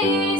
erases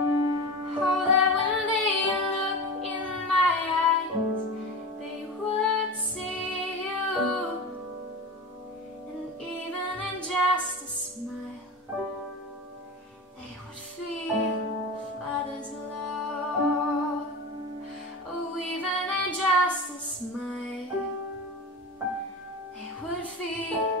feel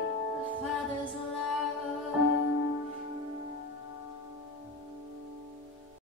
the Father's love.